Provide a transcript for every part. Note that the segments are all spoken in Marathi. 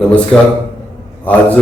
नमस्कार. आज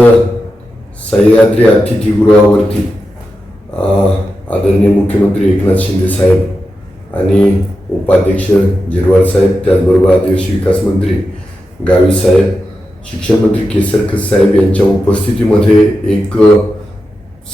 सह्याद्री अतिथीगृहावरती आदरणीय मुख्यमंत्री एकनाथ शिंदे साहेब आणि उपाध्यक्ष जिरवाळ साहेब त्याचबरोबर आदिवासी विकास मंत्री गावी साहेब शिक्षण मंत्री केसरकर साहेब यांच्या उपस्थितीमध्ये एक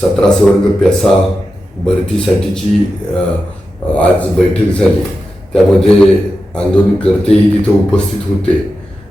सतरा सवर्ग पेसा भरतीसाठीची आज बैठक झाली. त्यामध्ये आंदोलनकर्तेही तिथं उपस्थित होते.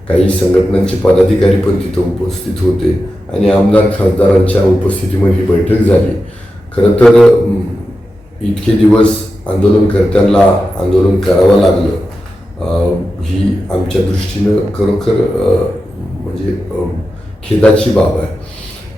काही संघटनांचे पदाधिकारी पण तिथं उपस्थित होते आणि आमदार खासदारांच्या उपस्थितीमध्ये ही बैठक झाली. खरं तर इतके दिवस आंदोलनकर्त्यांना आंदोलन करावं लागलं. ही आमच्या दृष्टीनं खरोखर म्हणजे खेदाची बाब आहे.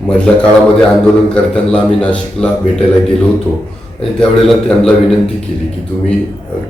मधल्या काळामध्ये आंदोलनकर्त्यांना आम्ही नाशिकला भेटायला गेलो होतो आणि त्यावेळेला त्यांना विनंती केली की तुम्ही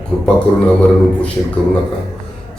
कृपा करून आमरण उपोषण करू नका.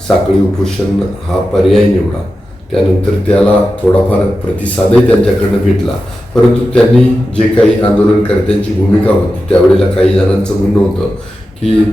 साखळी उपोषण हा पर्याय निवडा. त्यानंतर त्याला थोडाफार प्रतिसादही त्यांच्याकडनं भेटला. परंतु त्यांनी जे काही आंदोलनकर्त्यांची भूमिका होती त्यावेळेला काही जणांचं म्हणणं होतं की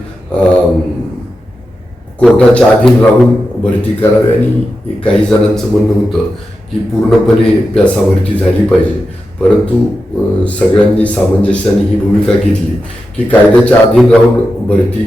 कोर्टाच्या अधीन राहून भरती करावी आणि काही जणांचं म्हणणं होतं ही पूर्णपणे व्यासावरती झाली पाहिजे. परंतु सगळ्यांनी सामंजस्याने ही भूमिका घेतली की कायद्याच्या अधीन राहून भरती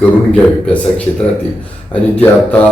करून घ्यावी प्यासा क्षेत्रातील. आणि ती आता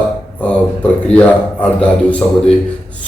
प्रक्रिया आठ दहा दिवसामध्ये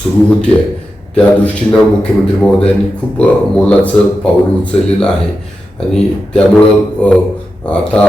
सुरू होती आहे. त्या दृष्टीनं मुख्यमंत्री महोदयांनी खूप मोलाचं पाऊल उचललेलं आहे. आणि त्यामुळं आता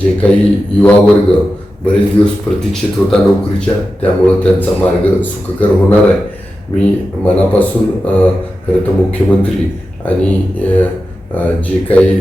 जे काही युवा वर्ग बरेच दिवस प्रतीक्षित होता नोकरीच्या त्यामुळं त्यांचा मार्ग सुखकर होणार आहे. मी मनापासून खरं तर मुख्यमंत्री आणि जे काही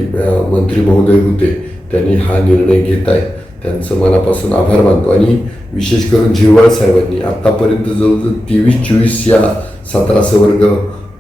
मंत्री महोदय होते त्यांनी हा निर्णय घेत आहे त्यांचं मनापासून आभार मानतो. आणि विशेष करून झिरवाळ साहेबांनी आतापर्यंत जवळजवळ तेवीस चोवीस या सतरा वर्ग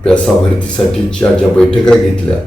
प्यासा भरतीसाठीच्या ज्या बैठका घेतल्या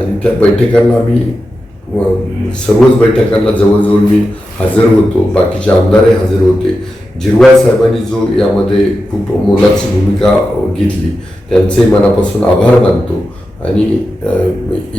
आणि त्या बैठकांना आम्ही सर्वच बैठकांना जवळजवळ मी हजर होतो. बाकीचे आमदारही हजर होते. जिरवाळ साहेबांनी जो यामध्ये खूप मोलाची भूमिका घेतली त्यांचे मनापासून आभार मानतो. आणि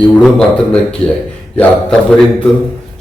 एवढं मात्र नक्की आहे की आत्तापर्यंत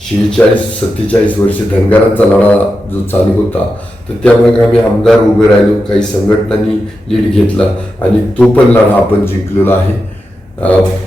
शेहेचाळीस सत्तेचाळीस वर्षे धनगरांचा लढा जो चालू होता तर त्यामुळे आम्ही आमदार उभे राहिलो काही संघटनांनी लीड घेतला आणि तो पण लढा आपण जिंकलेला आहे.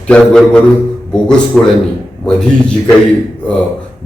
त्याचबरोबर बोगस कोळ्यांनी मधी जी काही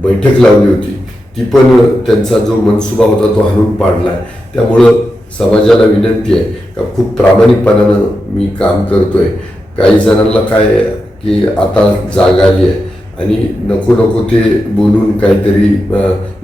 बैठक लावली होती ती पण त्यांचा जो मनसुबा होता तो हाणून पाडला आहे त्यामुळं समाजाला विनंती आहे का खूप प्रामाणिकपणानं मी काम करतोय. काही जणांना काय आहे की आता जाग आली आहे. आणि नको नको ते बोलून काहीतरी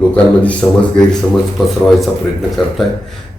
लोकांमध्ये समज गैरसमज पसरवायचा प्रयत्न करताय.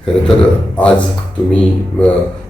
खरं तर आज तुम्ही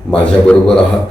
माझ्याबरोबर आहात.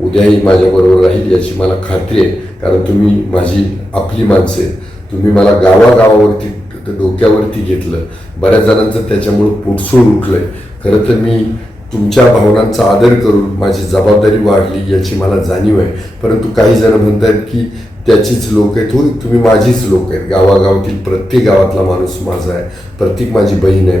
उद्याही माझ्याबरोबर राहील याची मला खात्री आहे. कारण तुम्ही माझी आपली माणसं आहे तुम्ही मला गावागावावरती फक्त डोक्यावरती घेतलं. बऱ्याच जणांचं त्याच्यामुळं पोटसूळ उठलंय. खरं तर मी तुमच्या भावनांचा आदर करून माझी जबाबदारी वाढली याची मला जाणीव आहे. परंतु काही जण म्हणतात की त्याचीच लोक आहेत. हो तुम्ही माझीच लोक आहेत. गावागावातील प्रत्येक गावातला माणूस माझा आहे. प्रत्येक माझी बहीण आहे.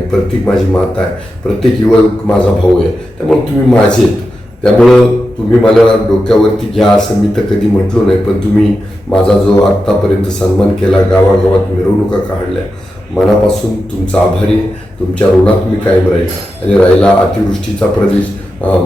प्रत्येक माझी माता आहे. प्रत्येक युवक माझा भाऊ आहे. त्यामुळे तुम्ही माझे आहेत. त्यामुळं तुम्ही मला डोक्यावरती घ्या असं मी तर कधी म्हटलो नाही पण तुम्ही माझा जो आत्तापर्यंत सन्मान केला गावागावात मिरवणुका काढल्या मनापासून तुमचा आभारी तुमच्या ऋणात मी कायम राहील आणि राहिला अतिवृष्टीचा प्रदेश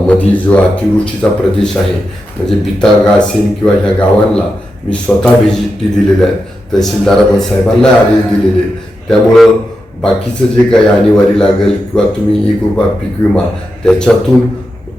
मधी जो अतिवृष्टीचा प्रदेश आहे म्हणजे बितागा असेल किंवा ह्या गावांना मी स्वतः व्हिजिटी दिलेल्या आहेत तहसीलदार साहेबांना आदेश दिलेले आहेत. त्यामुळं बाकीचं जे काही आणीवारी लागेल किंवा तुम्ही एक रुपया पीक विमा त्याच्यातून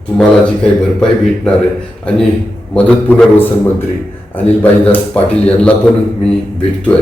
तुम्हाला जी काही भरपाई भेटणार आहे आणि मदत पुनर्वसन मंत्री अनिल बाईदास पाटील यांना पण मी भेटतोय.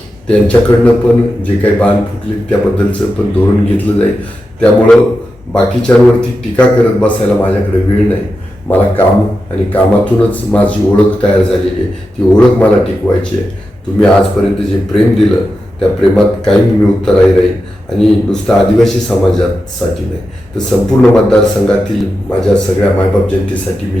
त्यांच्याकडनं पण जे काही बाण फुटले त्याबद्दलचं पण धोरण घेतलं जाईल. त्यामुळं बाकीच्यांवरती टीका करत बसायला माझ्याकडे वेळ नाही. मला काम आणि कामातूनच माझी ओळख तयार झालेली आहे. ती ओळख मला टिकवायची आहे. तुम्ही आजपर्यंत जे प्रेम दिलं त्या प्रेमात कायम मी उत्तराही राहील आणि नुसतं आदिवासी समाजासाठी नाही. तर संपूर्ण मतदारसंघातील माझ्या सगळ्या मायबाप जनतेसाठी मी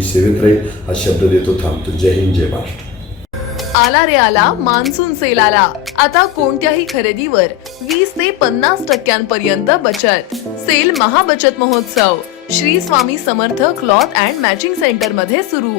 सेवेत राहील हा शब्द देतो थांबतो. जय हिंद जय महाराष्ट्र. आला रे आला मान्सून सेल आला. आता कोणत्याही खरेदीवर वीस ते पन्नास टक्क्यांपर्यंत बचत. सेल महाबचत महोत्सव. Shri Swami Samarth cloth and matching सेंटरमध्ये सुरू.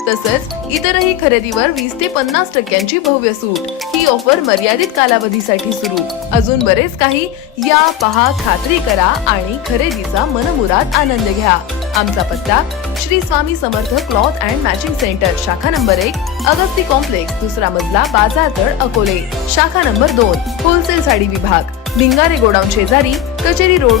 तसंच इतरही खरेदीवर वीस ते पन्नास टक्क्यांची भव्य सूट. ही ऑफर मर्यादित कालावधीसाठी सुरू. अजून बरेच काही या पहा खात्री करा आणि खरेदीचा मनमुराद आनंद घ्या. आमचा पत्ता Shri Swami Samarth cloth and matching centre शाखा नंबर एक अगस्ती कॉम्प्लेक्स दुसरा मजला बाजारतळ अकोले. शाखा नंबर दोन होलसेल साडी विभाग. भिंगारे गोडाऊन शेजारी कचेरी रोड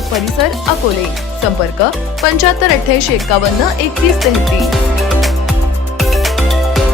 परिसर अकोले. संपर्क पंच्याहत्तर अठ्ठ्याऐंशी एक्कावन्न एकवीस तेहतीस.